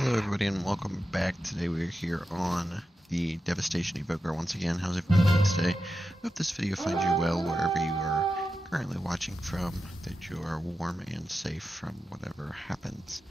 Hello everybody and welcome back. Today we're here on the Devastation Evoker once again. How's everybody doing today? Hope this video finds you well wherever you are currently watching from, that you are warm and safe from whatever happens.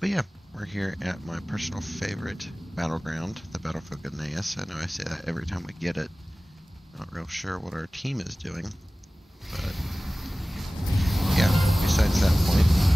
But yeah, we're here at my personal favorite battleground, the Battle for Gilneas. I know I say that every time we get it. Not real sure what our team is doing, but yeah, besides that point,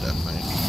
that was a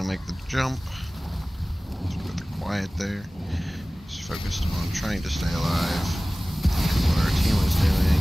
to make the jump. So the quiet there. Just focused on trying to stay alive. What our team was doing.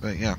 But yeah,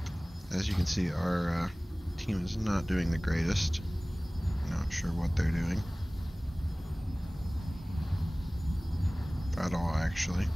as you can see, our uh, team is not doing the greatest. Not sure what they're doing. At all, actually.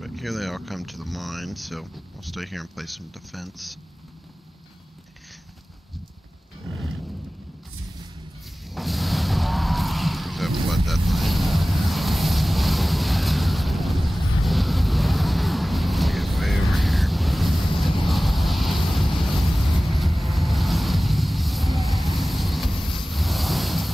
But here they all come to the mine, so we'll stay here and play some defense. There's that blood death thing. Get way over here.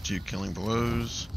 Two killing blows.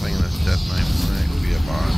Playing this Death Knight might be a bot.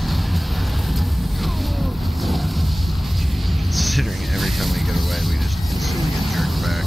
Considering every time we get away, we just instantly get jerked back.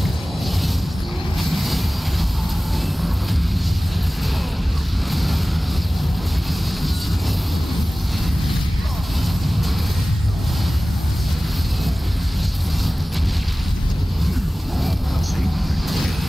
See,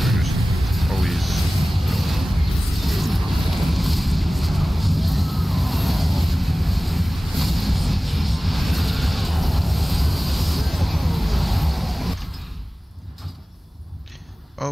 we're just always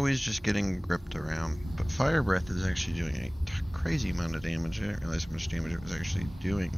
always just getting gripped around. But Fire Breath is actually doing a crazy amount of damage. I didn't realize how much damage it was actually doing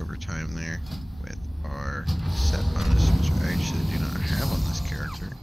over time there with our set bonus, which I actually do not have on this character.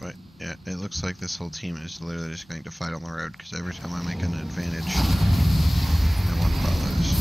But yeah, it looks like this whole team is literally just going to fight on the road because every time I make an advantage, no one follows.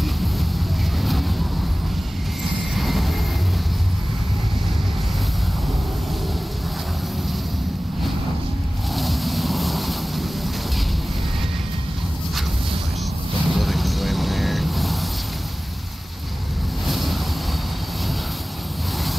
Nice double living flame there.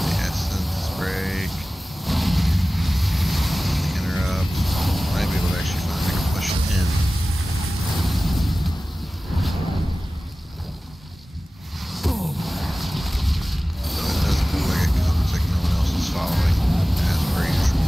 The essence break. The interrupt. Might be able to actually finally make a push in. So it doesn't look like it 'cause it looks like no one else is following, as per usual.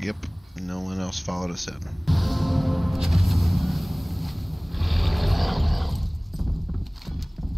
Yep, no one else followed us in.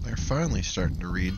They're finally starting to read.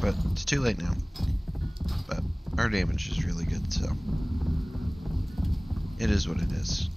But it's too late now. But our damage is really good, so. It is what it is.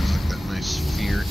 It's like that nice fear.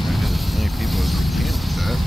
Try to hit as many people as we can with that.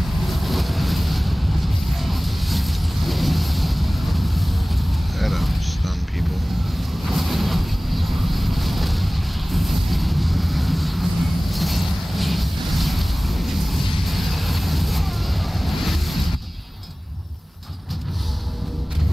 That'll stun people.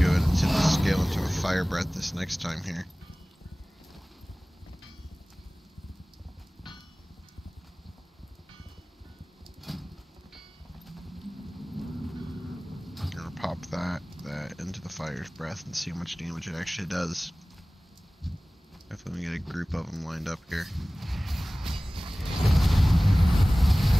Go ahead and tip the scale into a fire breath this next time here. Gonna pop that that into the fire's breath and see how much damage it actually does. If we get a group of them lined up here.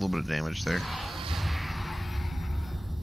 Little bit of damage there.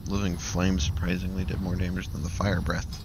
Living Flame surprisingly did more damage than the Fire Breath.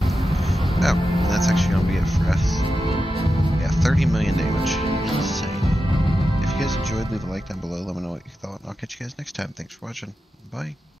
Oh, that's actually going to be it for us. Yeah, 30 million damage. Insane. If you guys enjoyed, leave a like down below. Let me know what you thought, I'll catch you guys next time. Thanks for watching. Bye.